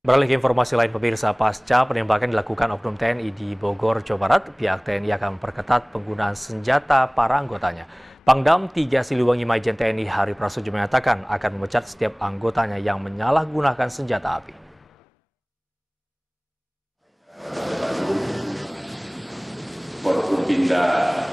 Beralih ke informasi lain pemirsa, pasca penembakan dilakukan Oknum TNI di Bogor, Jawa Barat, pihak TNI akan memperketat penggunaan senjata para anggotanya. Pangdam 3 Siliwangi Majen TNI Hari Prasojo mengatakan akan memecat setiap anggotanya yang menyalahgunakan senjata api.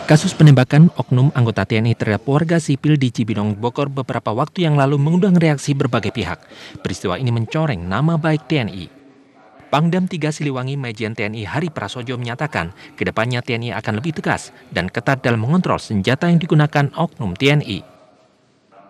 Kasus penembakan oknum anggota TNI terhadap warga sipil di Cibinong, Bogor beberapa waktu yang lalu mengundang reaksi berbagai pihak. Peristiwa ini mencoreng nama baik TNI. Pangdam 3 Siliwangi Majen TNI Hari Prasojo menyatakan ke depannya TNI akan lebih tegas dan ketat dalam mengontrol senjata yang digunakan oknum TNI.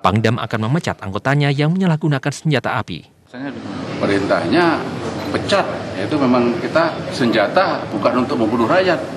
Pangdam akan memecat anggotanya yang menyalahgunakan senjata api. Perintahnya pecat, yaitu memang kita senjata bukan untuk membunuh rakyat,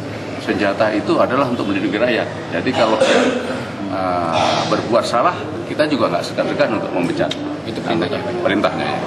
senjata itu adalah untuk melindungi rakyat. Jadi kalau uh, berbuat salah, kita juga nggak segan-segan untuk memecat. Itu perintahnya. Perintahnya ya.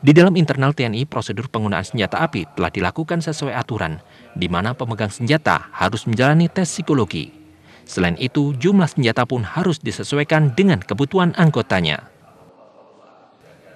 Di dalam internal TNI, prosedur penggunaan senjata api telah dilakukan sesuai aturan, di mana pemegang senjata harus menjalani tes psikologi. Selain itu, jumlah senjata pun harus disesuaikan dengan kebutuhan anggotanya.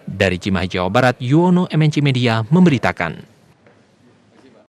Dari Cimahi, Jawa Barat, Yuwono MNC Media memberitakan.